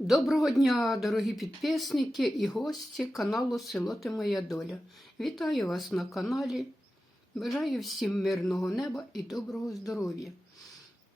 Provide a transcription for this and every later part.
Доброго дня, дорогі підписники і гості каналу Село Ти Моя Доля. Вітаю вас на каналі. Бажаю всім мирного неба і доброго здоров'я.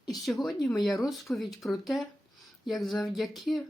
І сьогодні моя розповідь про те, як завдяки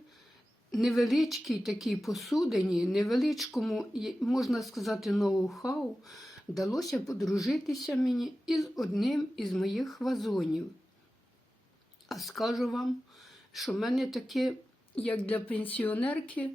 невеличкій такій посудині, невеличкому, можна сказати, ноу-хау, вдалося подружитися мені із одним із моїх вазонів. А скажу вам, що в мене таке, як для пенсіонерки,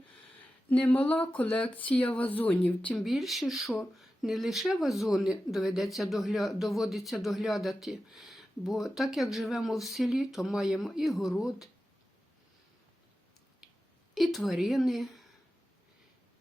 немала колекція вазонів. Тим більше, що не лише вазони доведеться догля... доводиться доглядати, бо так як живемо в селі, то маємо і город, і тварини,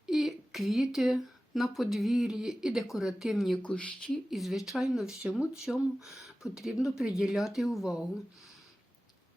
і квіти на подвір'ї, і декоративні кущі, і, звичайно, всьому цьому потрібно приділяти увагу.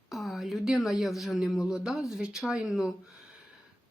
А людина я вже не молода, звичайно,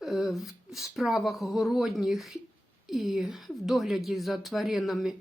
е, в справах городніх і в догляді за тваринами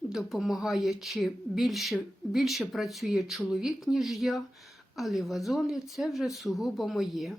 допомагає чи більше, більше працює чоловік, ніж я, але вазони це вже сугубо моє.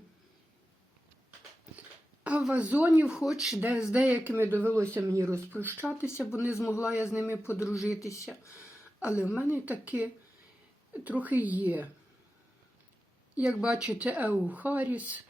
А вазонів, хоч де, з деякими довелося мені розпрощатися, бо не змогла я з ними подружитися. Але в мене таки трохи є. Як бачите, Еухаріс,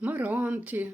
Маранти,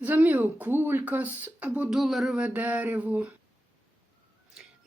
Заміокулькас або доларове дерево,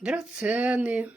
драцени,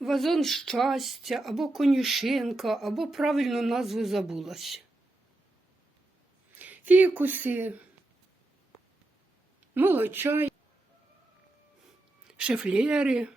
вазон щастя або конюшинка, або правильну назву забулася. Фікуси, молочай, шефлєри.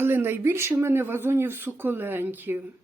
Але найбільше в мене вазонів суколентів.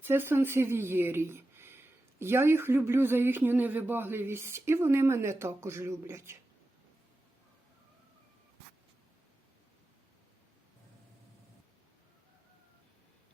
Це сансевієрій. Я їх люблю за їхню невибагливість, і вони мене також люблять.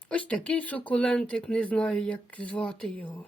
Ось такий сукулентик, не знаю, як звати його.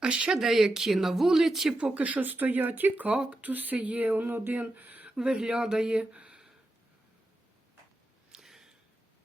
А ще деякі на вулиці поки що стоять, і кактуси є, он один виглядає.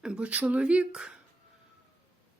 Бо чоловік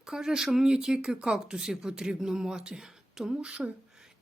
каже, що мені тільки кактуси потрібно мати, тому що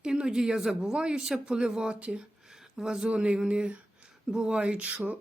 іноді я забуваюся поливати вазони, вони бувають, що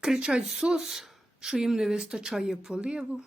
кричать сос, що їм не вистачає поливу.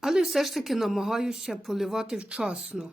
Але все ж таки намагаюся поливати вчасно,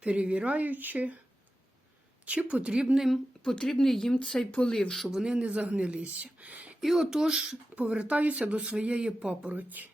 перевіраючи, чи потрібний їм цей полив, щоб вони не загнилися. І отож повертаюся до своєї папороті.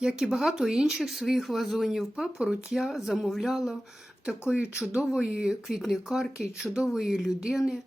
Як і багато інших своїх вазонів, папороть я замовляла такої чудової квітникарки, чудової людини,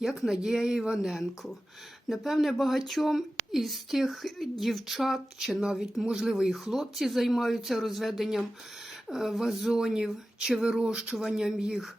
як Надія Іваненко. Напевне, багатьом із тих дівчат, чи навіть, можливо, і хлопці займаються розведенням е, вазонів чи вирощуванням їх.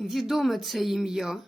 Відоме це ім'я.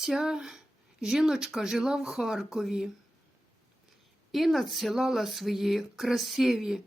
Ця жіночка жила в Харкові і надсилала свої красиві,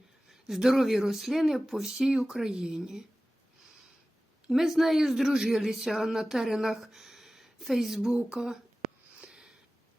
здорові рослини по всій Україні. Ми з нею здружилися на теренах Фейсбука,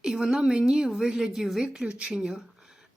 і вона мені у вигляді виключення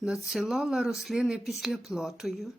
надсилала рослини після платою.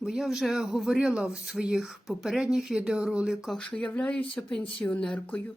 Бо я вже говорила в своїх попередніх відеороликах, що являюся пенсіонеркою.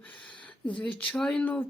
Звичайно,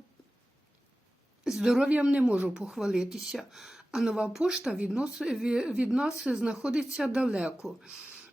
здоров'ям не можу похвалитися, а нова пошта від нас, від нас знаходиться далеко.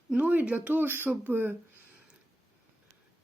Ну і для того, щоб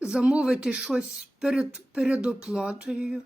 замовити щось перед передоплатою,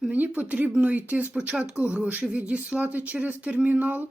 мені потрібно йти спочатку гроші відіслати через термінал,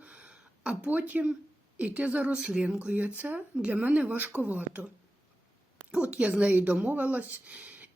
а потім йти за рослинкою. Це для мене важковато. От я з нею домовилась,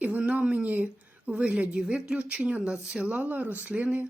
і вона мені у вигляді виключення надсилала рослини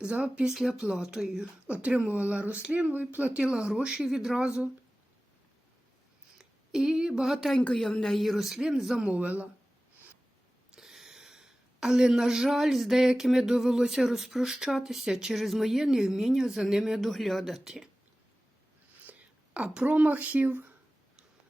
за післяплатою. Отримувала рослину і платила гроші відразу. І багатенько я в неї рослин замовила. Але, на жаль, з деякими довелося розпрощатися через моє невміння за ними доглядати. А промахів,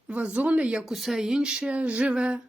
вазони, як усе інше живе,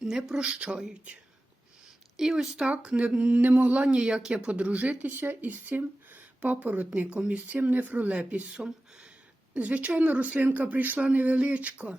не прощають. І ось так не, не могла ніяк я подружитися із цим папоротником, із цим нефролепісом. Звичайно, рослинка прийшла невеличка,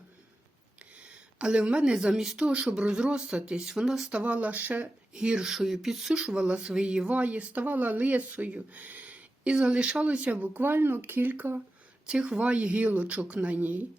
але в мене замість того, щоб розростатись, вона ставала ще гіршою, підсушувала свої ваї, ставала лисою. І залишалося буквально кілька цих вай гілочок на ній.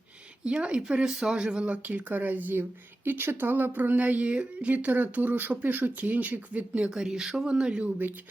Я і пересаджувала кілька разів, і читала про неї літературу, що пишуть інші квітникарі, що вона любить.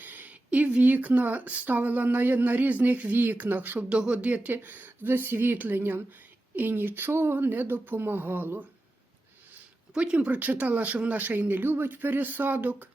І вікна ставила на, на різних вікнах, щоб догодити з освітленням, і нічого не допомагало. Потім прочитала, що вона ще й не любить пересадок.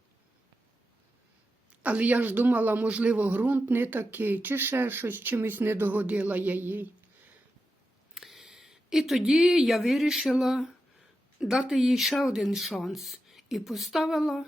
Але я ж думала, можливо, ґрунт не такий, чи ще щось чимось не догодила я їй. І тоді я вирішила дати їй ще один шанс і поставила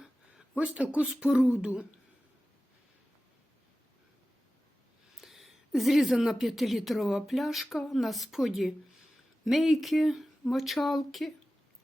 ось таку споруду. Зрізана п'ятилітрова пляшка, на споді мийки, мочалки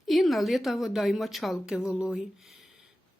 і налита вода і мочалки вологі.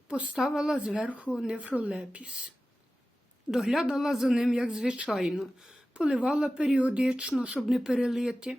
Поставила зверху нефролепіс. Доглядала за ним, як звичайно, поливала періодично, щоб не перелити,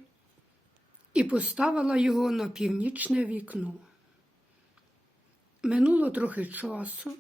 і поставила його на північне вікно. Минуло трохи часу,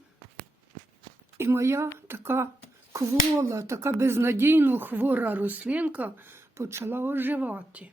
і моя така квола, така безнадійно хвора рослинка почала оживати.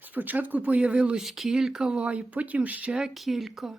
Спочатку появилось кілька вай, потім ще кілька.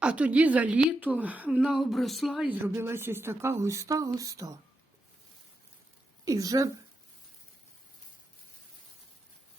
А тоді за літо вона обросла і зробилася така густа-густа. І вже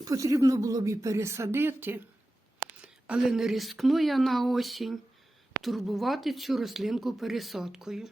потрібно було б і пересадити, але не рискну я на осінь турбувати цю рослинку пересадкою.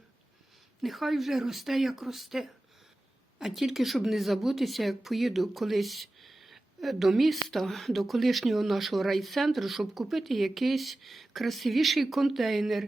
Нехай вже росте, як росте. А тільки щоб не забутися, як поїду колись е, до міста, до колишнього нашого райцентру, щоб купити якийсь красивіший контейнер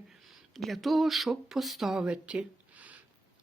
для того, щоб поставити.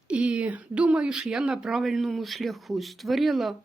І думаю, що я на правильному шляху створила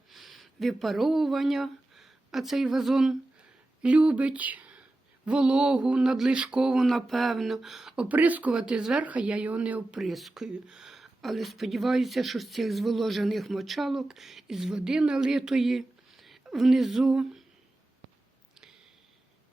випаровування, а цей вазон любить вологу, надлишкову, напевно. Оприскувати зверху я його не оприскую. Але сподіваюся, що з цих зволожених мочалок із води налитої внизу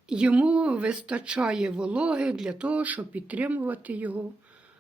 йому вистачає вологи для того, щоб підтримувати його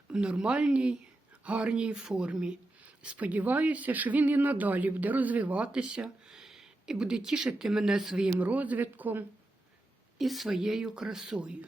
в нормальній, гарній формі. Сподіваюся, що він і надалі буде розвиватися і буде тішити мене своїм розвитком і своєю красою.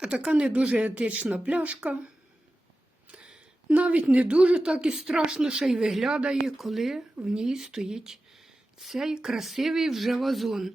А така не дуже етична пляшка. Навіть не дуже так і страшно ще й виглядає, коли в ній стоїть цей красивий вже вазон.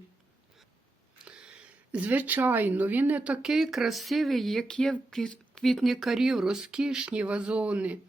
Звичайно, він не такий красивий, як є в квітникарів, розкішні вазони.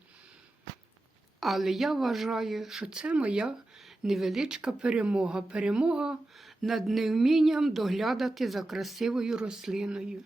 Але я вважаю, що це моя невеличка перемога. Перемога над невмінням доглядати за красивою рослиною.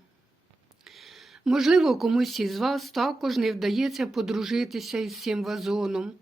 Можливо, комусь із вас також не вдається подружитися із цим вазоном.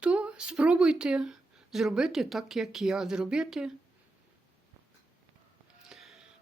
То спробуйте зробити так, як я, зробити,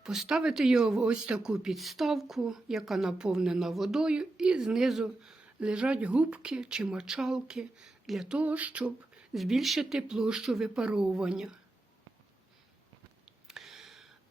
поставити його в ось таку підставку, яка наповнена водою, і знизу лежать губки чи мочалки для того, щоб збільшити площу випаровування.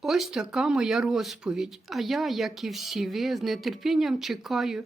Ось така моя розповідь. А я, як і всі ви, з нетерпінням чекаю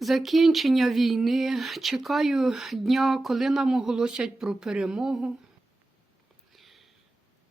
закінчення війни, чекаю дня, коли нам оголосять про перемогу,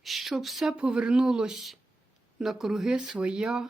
щоб все повернулось на круги своя,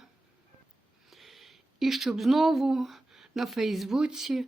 і щоб знову на Фейсбуці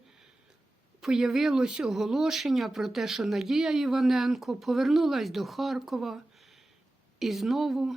появилось оголошення про те, що Надія Іваненко повернулась до Харкова і знову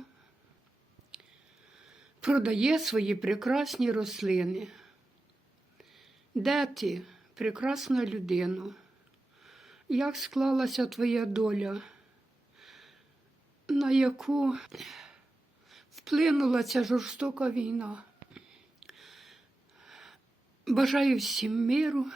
продає свої прекрасні рослини. Де ти, прекрасна людина? Як склалася твоя доля, на яку вплинула ця жорстока війна? Бажаю всім миру,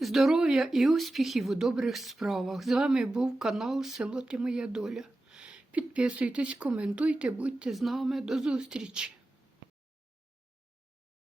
здоров'я і успіхів у добрих справах. З вами був канал Село Ти Моя Доля. Підписуйтесь, коментуйте, будьте з нами. До зустрічі!